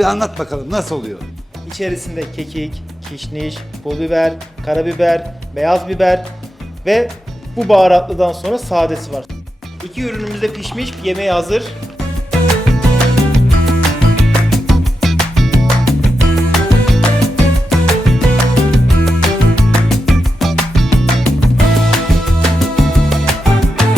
anlat bakalım nasıl oluyor? İçerisinde kekik, kişniş, pul biber, karabiber, beyaz biber ve bu baharatlıdan sonra sadesi var. İki ürünümüz de pişmiş, yemeği hazır.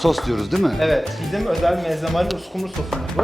Sos diyoruz değil mi? Evet, bizim özel mezlemali uskumru sosumuz bu.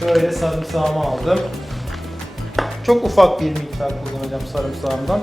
Şöyle sarımsağımı aldım. Çok ufak bir miktar kullanacağım sarımsağımdan.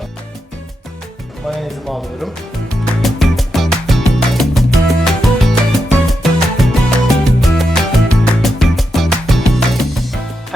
Mayonezimi alıyorum.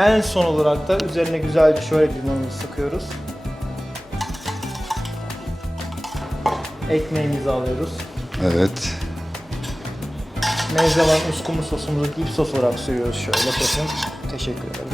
En son olarak da üzerine güzelce şöyle limonunu sıkıyoruz. Ekmeğimizi alıyoruz. Evet. Mezzevan uskumru sosumuzu dip sos olarak sürüyoruz şöyle bakın. Teşekkür ederim.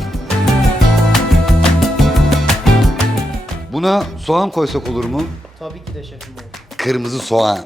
Buna soğan koysak olur mu? Tabii ki de şefim olur. Kırmızı soğan.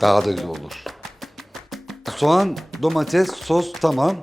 Daha da güzel olur. Soğan, domates, sos tamam.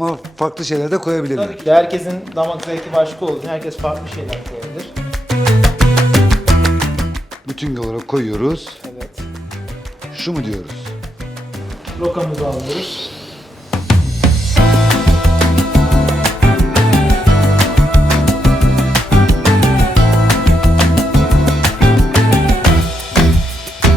Ama farklı şeyler de koyabilirler. Tabii ki de herkesin damak zevki başka olur. Herkes farklı şeyler koyabilir. Bütün olarak koyuyoruz. Evet. Şu mu diyoruz? Rokamızı alıyoruz.